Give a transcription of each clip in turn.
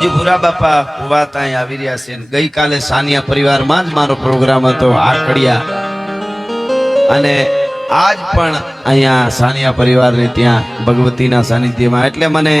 પૂજ્ય ભુરા બાપા વાત ત્યાં આવી રહ્યા છે ગઈકાલે સાનિયા પરિવારમાં જ મારો પ્રોગ્રામ હતો આકડિયા અને આજ પણ અહીંયા સાનિયા પરિવારને ત્યાં ભગવતીના સાનિધ્યમાં. એટલે મને,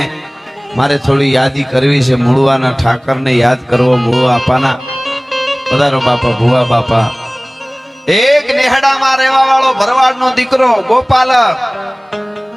મારે થોડી યાદી કરવી છે, મૂળવાના ઠાકરને યાદ કરવો, મૂળવા આપાના પધારો બાપા, ભુવા બાપા. એક નેહડામાં રહેવા વાળો ભરવાડનો દીકરો, ગોપાલક.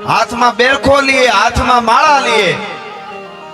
હાથમાં બેરખો લીએ, હાથમાં માળા લીએ.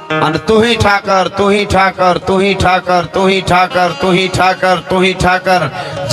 અને તુહી ઠાકર તુહી ઠાકર તુહી ઠાકર તુહી ઠાકર તુહી ઠાકર તુહી ઠાકર.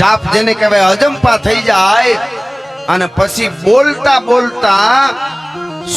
જાપ જેને કહેવાય અજંપા થઈ જાય અને પછી બોલતા બોલતા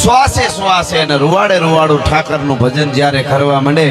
શ્વાસે શ્વાસે અને રૂવાડે રૂવાડું ઠાકરનું ભજન જ્યારે કરવા માંડે,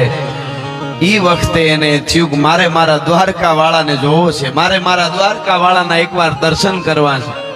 ઈ વખતે એને થયું મારે મારા દ્વારકા વાળાને જોવો છે. મારે મારા દ્વારકા વાળાના એકવાર દર્શન કરવા છે.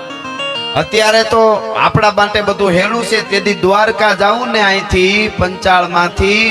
અત્યારે તો આપણા માટે બધું હેલું છે, તેથી દ્વારકા જાઉં ને અહીંથી પંચાળમાંથી.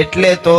એટલે તો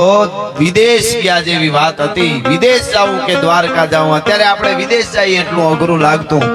વિદેશ ગયા જેવી વાત હતી. વિદેશ જાવું કે દ્વારકા જાવું? અત્યારે આપણે વિદેશ જઈએ એટલું અઘરું લાગતું.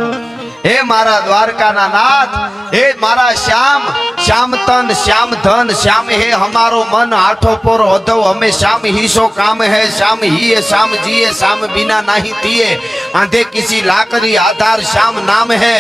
હે મારા દ્વારકાના નાથ, હે મારા શ્યામ શ્યામ તન શ્યામ ધન શ્યામ હે અમારો મન, આઠો પોર અધવ, અમે શ્યામ હીસો કામ હે, શ્યામ હીએ શ્યામ જીએ શ્યામ બિના નાહી તીએ. આંધે કિસી લાકરી આધાર, શ્યામ નામ હે.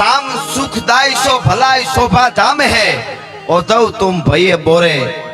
શામ સુખદાય સો ભલાય શોભા ધામ હે. ઓધવ તુમ ભયે બોરે.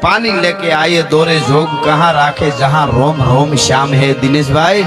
પાણી લેકે આયે દોરે જોગ કહા રાખે જહાં રોમ રોમ શ્યામ હે દિનેશભાઈ?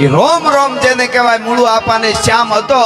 એ રોમ રોમ જેને કહેવાય મૂળું આપાને શ્યામ હતો.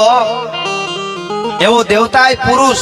એવો દેવતાય પુરુષ,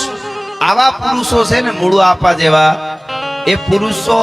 આવા પુરુષો છે ને મૂળું આપા જેવા. એ પુરુષો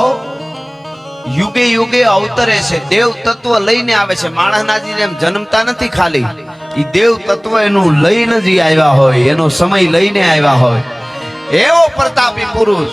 યુગે યુગે અવતરે છે. દેવ તત્વ લઈને આવે છે. માણસના જેમ જન્મતા નથી ખાલી. ઈ દેવ તત્વ એનું લઈને જ આવ્યા હોય, એનો સમય લઈને આવ્યા હોય. એવો પ્રતાપી પુરુષ.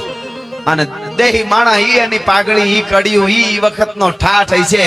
અને દેહી માણા ઈ એની પાઘડી, ઈ કડિયું, ઈ વખતનો ઠાઠ છે.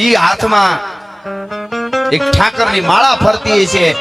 ઈ હાથમાં એક ઠાકરની માળા ફરતી છે.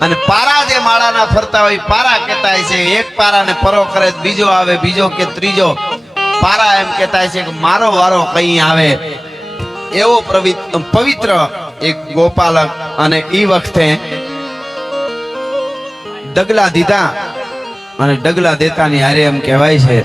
અને પારા જે માળાના ફરતા હોય, પારા કહેતા છે, એક પારાને પરો કરે, બીજો આવે, બીજો કે ત્રીજો. પારા એમ કહેતા છે કે મારો વારો કઈ આવે. એવો પવિત્ર એક ગોપાલક અને ઈ વખતે ડગલા દીધા. અને ડગલા દેતાની હારે એમ કહેવાય છે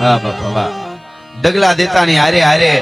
હા બાપા વાહ. ડગલા દેતાની હારે હારે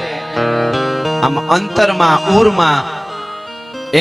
આમ અંતરમાં ઉરમાં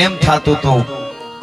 એમ થાતું હતું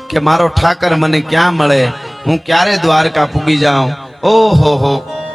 કે મારો ઠાકર મને ક્યાં મળે? હું ક્યારે દ્વારકા પૂગી જાઉં? ઓહો હો,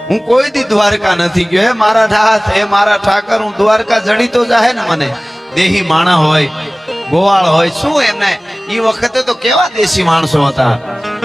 હું કોઈ દી દ્વારકા નથી ગયો. હે મારા નાથ હે મારા ઠાકર, હું દ્વારકા જડી તો જાહે ને મને. દેહી માણા હોય ગોવાળ હોય, શું એમને? એ વખતે તો કેવા દેશી માણસો હતા?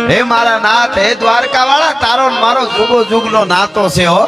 હે મારા નાથ, હે દ્વારકા વાળા તારો મારો જુગો જુગનો નાતો છે, હો.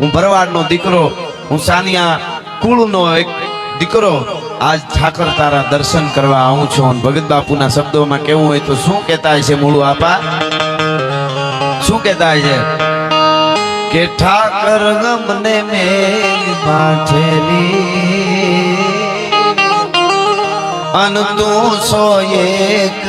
હું ભરવાડનો દીકરો, હું સાનિયા કુળનો એક દીકરો આજ ઠાકર તારા દર્શન કરવા આવું છું ભગત બાપુના શબ્દોમાં કેવું હોય તો શું કહેતા છે મૂળું આપા? શું કહેતા છે? કે ઠાકર ગમને મેલ બાંધેલી અન તું સો એક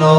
નો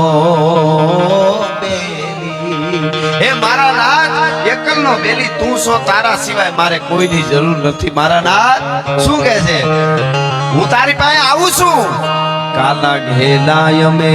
હે મારા નાથ, એકલનો બેલી, તું સો તારા સિવાય મારે કોઈની જરૂર નથી. મારા નાથ, શું કહે છે? હું તારી પાસે આવું છું. કાલા ઘેલાય અમે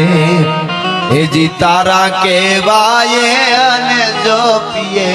હેજી તારા કેવાય અને જો પીએ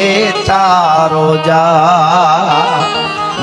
તારો જા.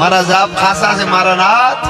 મારા જાપ ખાસા છે, મારા નાથ.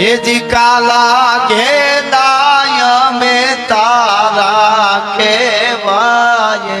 હેજી કાલા ઘેલાય મે તારા કેવાય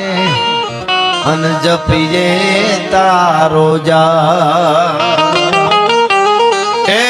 અન જપીએ તારો જા એ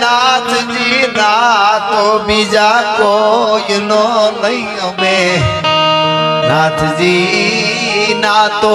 નાથજી ના તો બીજા કોઈનો નહીં અમે. નાથજી ના તો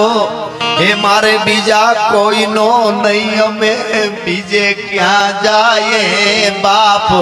એ મારે બીજા કોઈનો નહીં, અમે બીજે ક્યાં જાય બાપ?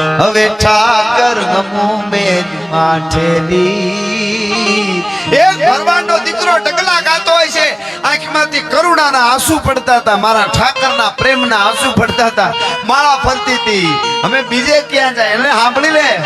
હવે ઠાકર ગમો મેં માઠેલી. એક ભરવાડનો દીકરો ડગલા ગાતો હોય છે. આંખમાંથી કરુણાના આંસુ પડતા હતા, મારા ઠાકરના પ્રેમના આંસુ પડતા હતા. માળા ફરતી હતી. અમે બીજે ક્યાં જાય? એટલે સાંભળી લે.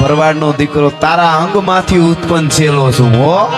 ભરવાડનો દીકરો તારા અંગમાંથી ઉત્પન્ન થયેલો છું, હો.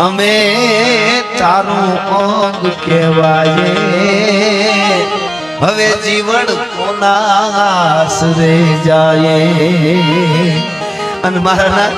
અમે તારું અંગ કહેવાય. હવે જીવન કોના આશરે જાય. અને મારા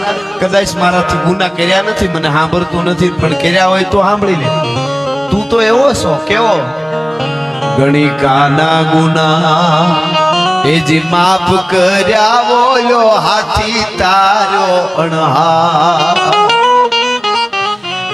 કદાચ મારાથી ગુના કર્યા નથી, મને સાંભળતું નથી, પણ કર્યા હોય તો સાંભળી લે. તું તો એવો છો, કેવો? ગણિકાના ગુના એ જે માફ કર્યા બોલ્યો હાથી તારો અણહા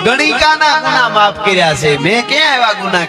ગણિકાના ગુના માફ કર્યા છે. મેં ક્યાં એવા ગુના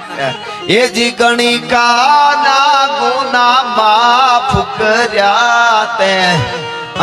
એ જી ગણિકાના ગુના માફ કર્યા તે.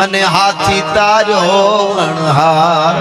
અને હાથી તારો અણહાર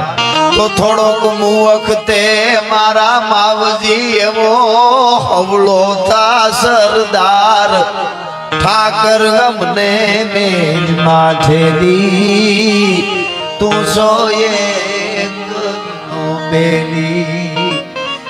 તો થોડોક વખતે મારા માવજી એવો હવળો તા સરદાર. ઠાકર ગમને મેં માથેલી તું સોયે બેલી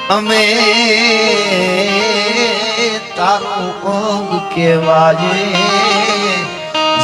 અમે તારું અંગ કહેવાય.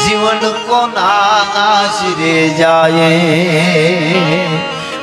જીવન કોના આશરે જાય.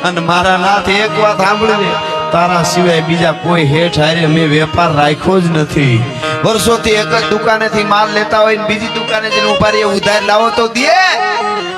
અને મારા નાથ એક વાત સાંભળવી તારા સિવાય બીજા કોઈ હેઠ હારે મેં વેપાર રાખ્યો જ નથી. વર્ષોથી એક જ દુકાનેથી માલ લેતા હોય બીજી દુકાને જઈને ઉપાડીએ ઉધાર લાવો તો દે.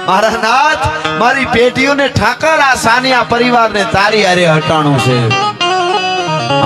મારા નાથ, મારી પેટીઓને ઠાકર આ સાનિયા પરિવારને તારી હારે હટાણું છે.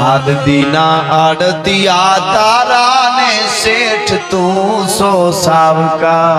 આદતીના આડતિયા તારાને શેઠ તું સો સાવકા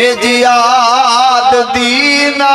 એ જી આદદીના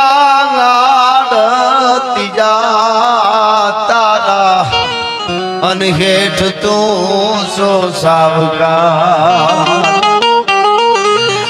અને હેઠ તું સો સાવકાર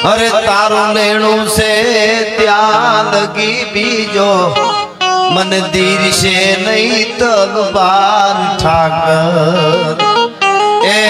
અરે તારું લેણું છે ત્યાં લગી બીજો મન દીરશે નહીં તલવાર ઠાકર એ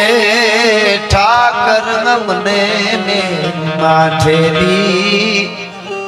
ઠાકર મને ને માઠેલી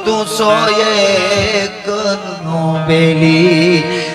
તું સોયે કરનો બેલી અમે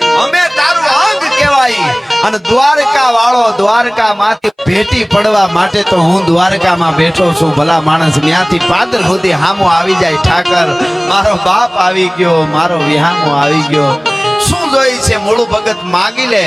તારું અંગ કહેવાય અને દ્વારકા વાળો દ્વારકા માંથી ભેટી પડવા માટે તો હું દ્વારકામાં બેઠો છું. ભલા માણસ ત્યાંથી પાદર સુધી હામો આવી જાય. ઠાકર, મારો બાપ આવી ગયો, મારો વિહામો આવી ગયો. શું જોઈ છે? મૂળું ભગત માગી લે.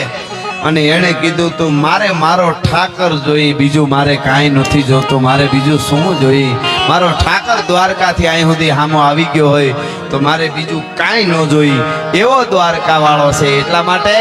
અને એણે કીધું, તું મારે મારો ઠાકર જોઈ, બીજું મારે કાંઈ નથી જોતું. મારે બીજું શું જોઈ? મારો ઠાકર દ્વારકાથી અહીં સુધી હામો આવી ગયો હોય, તો મારે બીજું કાંઈ ન જોઈ. એવો દ્વારકા વાળો છે. એટલા માટે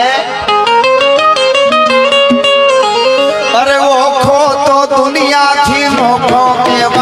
করিয়াছি মুখকে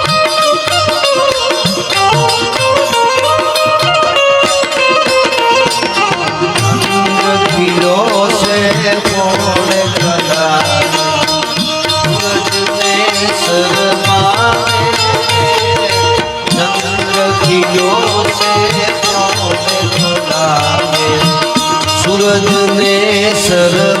કરને સરળ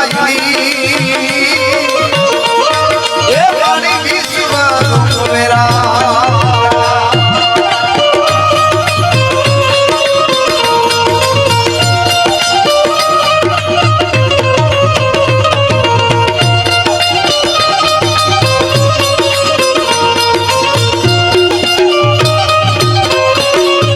રાયની એ રાણી વિશ્વ મેરા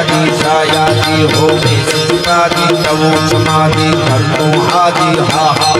આદિ છાયાદિ હોમે સૂત્રાદિ તવો સમાધિ ધર્મો આદિ હા હા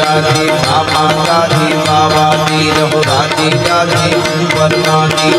રાધે માતાજી બાબાજી રઘુરાજી રાજી વર્માજી